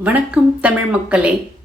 வணக்கம் தமிழ் மக்களே.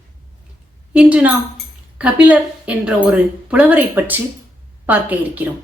இன்று நாம் கபிலர் என்ற ஒரு புலவரை பற்றி பார்க்க இருக்கிறோம்.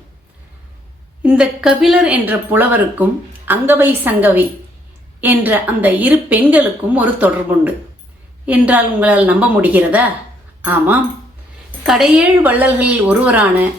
இந்த கபிலர் என்ற புலவருக்கும் அங்கவை சங்கவை என்ற அந்த இரு பெண்களுக்கும் ஒரு தொடர்புண்டு. என்றால் உங்களால் நம்ப முடிகிறதா? ஆமாம். கடையேழு வள்ளல்களில் ஒருவரான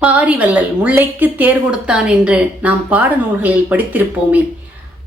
பாரிவள்ளல் முல்லைக்கு தேர் கொடுத்தான் என்று நாம் பாட நூல்களில் படித்திருப்போமே.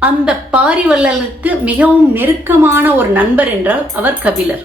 அந்த பாரிவள்ளலுக்கு மிகவும் நெருக்கமான ஒரு நண்பர் என்றால் அவர் கபிலர்.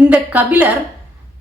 இந்த கபிலர்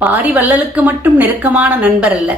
பாரிவள்ளலுக்கு மட்டும் நெருக்கமான நண்பர் அல்ல.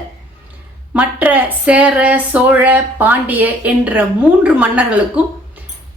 மற்ற சேர சோழ பாண்டிய என்ற மூன்று மன்னர்களுக்கும்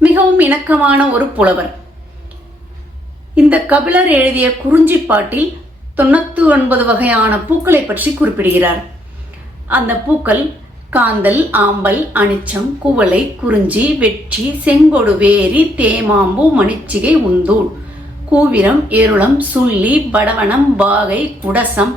மிகவும் இணக்கமான ஒரு புலவர். இந்த கபிலர் எழுதிய குறிஞ்சிப்பாட்டில் தொண்ணூத்தி ஒன்பது வகையான பூக்களை பற்றி குறிப்பிடுகிறார். அந்த பூக்கள் காந்தல் ஆம்பல் அனிச்சம் குவளை குறிஞ்சி வெற்றி செங்கொடு வேரி தேமாம்பு மணிச்சிகை உந்தூள் கூவிரம் எருளம் சுள்ளி படவனம் வாகை குடசம்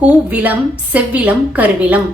கூவிலம் செவ்விலம் கருவிலம்.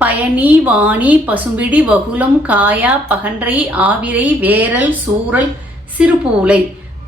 பயனி வாணி பசும்பிடி வகுலம் காயா பகன்றை ஆவிரை வேரல் சூரல் சிறுபூலை.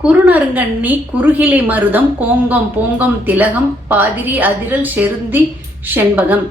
குறுநருங்கண்ணி குறுகிலை மருதம் கோங்கம் போங்கம் திலகம் பாதிரி அதிரல் செருந்தி செண்பகம்.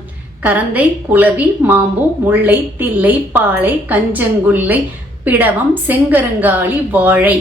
கரந்தை குளவி மாம்பு முல்லை தில்லை பாலை கஞ்சங்குல்லை பிடவம் செங்கருங்காலி வாழை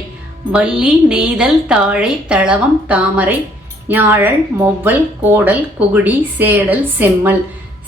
வள்ளி நெய்தல் தாழை தளவம் தாமரை ஞாழல் மொவ்வல் கோடல் குகுடி சேடல் செம்மல்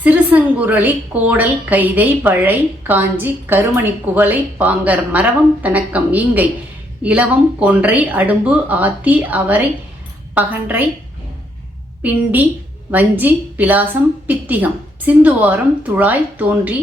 சிறுசங்குரளி கோடல் கைதை வழை காஞ்சி கருமணி குவலை பாங்கர் மரவம் தனக்கம் ஈங்கை இலவம் கொன்றை அடும்பு ஆத்தி அவரை பகன்றை பிண்டி வஞ்சி பிலாசம் பித்திகம். சிந்துவாரம் துழாய் தோன்றி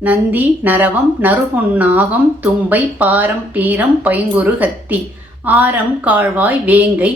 நந்தி நரவம் நறுபொன்னாகம் தும்பை பாரம் பீரம் பைங்குரு கத்தி. ஆரம் காழ்வாய் வேங்கை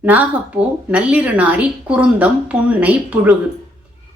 நாகப்பூ நள்ளிருநாரி குருந்தம் புன்னை புழுகு.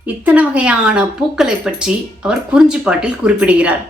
இத்தனை வகையான பூக்களை பற்றி அவர் குறிஞ்சிப்பாட்டில் குறிப்பிடுகிறார்.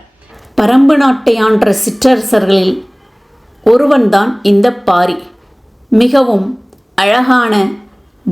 பரம்பு நாட்டை ஆன்ற சிற்றரசர்களில் ஒருவன்தான் இந்த பாரி. மிகவும் அழகான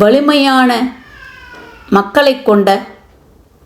வலிமையான மக்களை கொண்ட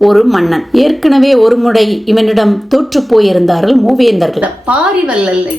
ஒரு மன்னன். ஏற்கனவே ஒரு முறை இவனிடம் தோற்று போயிருந்தார்கள் மூவேந்தர்கள். பாரிவல்லலை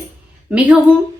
மிகவும்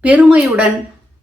பெருமையுடன்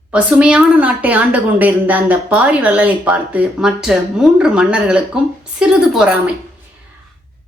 பசுமையான நாட்டை ஆண்டு கொண்டிருந்த அந்த பாரிவல்லலை பார்த்து மற்ற மூன்று மன்னர்களுக்கும் சிறிது பொறாமை.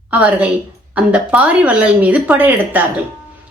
அவர்கள் அந்த பாரிவல்லல் மீது படையெடுத்தார்கள்.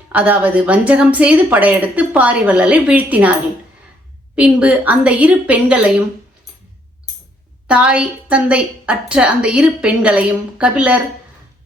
அதாவது வஞ்சகம் செய்து படையெடுத்து பாரிவல்லலை வீழ்த்தினார்கள். பின்பு அந்த இரு பெண்களையும் தாய் தந்தை அற்ற அந்த இரு பெண்களையும் கபிலர்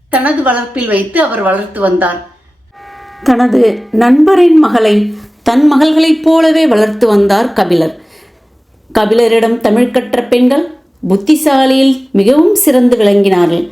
தனது வளர்ப்பில் வைத்து அவர் வளர்த்து வந்தார். தனது நண்பரின் மகளை தன் மகள்களைப் போலவே வளர்த்து வந்தார் கபிலர். கபிலரிடம் தமிழ் கற்ற பெண்கள் புத்திசாலியில் மிகவும் சிறந்து விளங்கினார்கள்.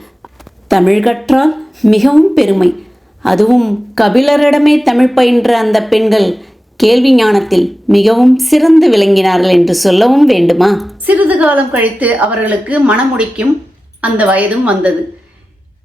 தமிழ் கற்றால் மிகவும் பெருமை. அதுவும் கபிலரிடமே தமிழ் பயின்ற அந்த பெண்கள் கேள்வி ஞானத்தில் மிகவும் சிறந்து விளங்கினார்கள் என்று சொல்லவும் வேண்டுமா? சிறிது காலம் கழித்து அவர்களுக்கு மணமுடிக்கும் அந்த வயதும் வந்தது.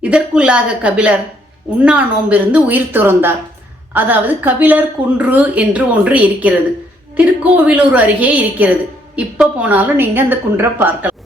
இதற்குள்ளாக கபிலர் உண்ணா நோம்பிருந்து உயிர் துறந்தார். அதாவது கபிலர் குன்று என்று ஒன்று இருக்கிறது. திருக்கோவிலூர் அருகே இருக்கிறது. இப்ப போனாலும் நீங்க அந்த குன்றை பார்க்கலாம்.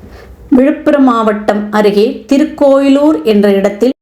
விழுப்புரம் மாவட்டம் அருகே திருக்கோயிலூர் என்ற இடத்தில்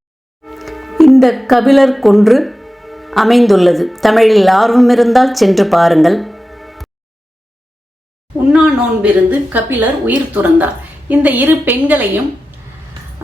இந்த கபிலர் குன்று அமைந்துள்ளது. தமிழில் ஆர்வம் இருந்தால் சென்று பாருங்கள். உண்ணா நோன்பிருந்து கபிலர் உயிர் துறந்தார். இந்த இரு பெண்களையும்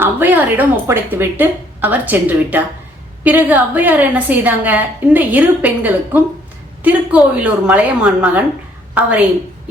ஔவையாரிடம் ஒப்படைத்துவிட்டு அவர் சென்று விட்டார். பிறகு ஔவையார் என்ன செய்தாங்க? இந்த இரு பெண்களுக்கும் திருக்கோவிலூர் மலையமான் மகன் அவரை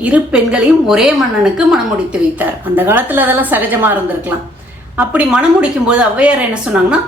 இரு பெண்களையும் ஒரே மன்னனுக்கு மணமுடித்து வைத்தார். அந்த காலத்துல அதெல்லாம் சகஜமா இருந்திருக்கலாம். அப்படி மணமுடிக்கும் போது ஔவையார் என்ன சொன்னாங்கன்னா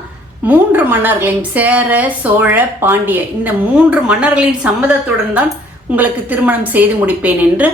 மூன்று மன்னர்களையும் சேர சோழ பாண்டிய. இந்த மூன்று மன்னர்களின் சம்மதத்துடன் தான் உங்களுக்கு திருமணம் செய்து முடிப்பேன் என்று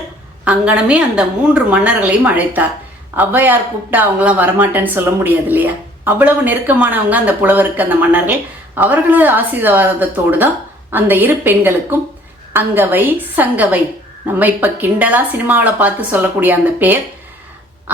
அங்கனமே அந்த மூன்று மன்னர்களையும் அழைத்தார். ஔவையார் கூப்பிட்டா அவங்களாம் வரமாட்டேன்னு சொல்ல முடியாது இல்லையா? அவ்வளவு நெருக்கமானவங்க அந்த புலவருக்கு அந்த மன்னர்கள். அவர்களது ஆசீர்வாதத்தோடு தான் அந்த இரு பெண்களுக்கும் அங்கவை சங்கவை நம்ம இப்ப கிண்டலா சினிமாவில் பார்த்து சொல்லக்கூடிய அந்த பேர்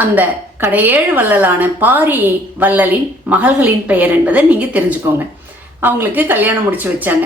அந்த கடையேழு வள்ளலான பாரி வள்ளலின் மகள்களின் பெயர் என்பதை நீங்க தெரிஞ்சுக்கோங்க. அவங்களுக்கு கல்யாணம் முடிச்சு வச்சாங்க.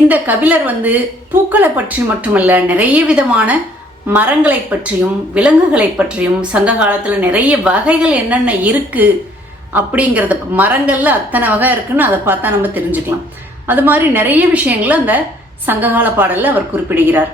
இந்த கபிலர் வந்து பூக்களை பற்றி மட்டுமல்ல நிறைய விதமான மரங்களை பற்றியும் விலங்குகளை பற்றியும் சங்க காலத்துல நிறைய வகைகள் என்னென்ன இருக்கு அப்படிங்கறத மரங்கள்ல அத்தனை வகை இருக்குன்னு அதை பார்த்தா நம்ம தெரிஞ்சுக்கலாம். அது மாதிரி நிறைய விஷயங்களை அந்த சங்ககால பாடல்ல அவர் குறிப்பிடுகிறார்.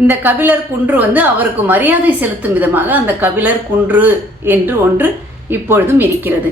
இந்த கபிலர் குன்று வந்து அவருக்கு மரியாதை செலுத்தும் விதமாக அந்த கபிலர் குன்று என்று ஒன்று இப்பொழுதும் இருக்கிறது.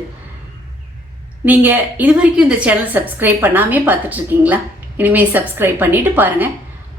நீங்க இதுவரைக்கும் இந்த சேனல் சப்ஸ்கிரைப் பண்ணாமே பார்த்துட்டு இருக்கீங்களா இனிமே சப்ஸ்கிரைப் பண்ணிட்டு பாருங்க.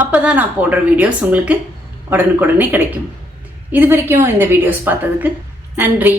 அப்பதான் நான் போடுற வீடியோஸ் உங்களுக்கு உடனுக்குடனே கிடைக்கும். இது வரைக்கும் இந்த வீடியோஸ் பார்த்ததுக்கு நன்றி.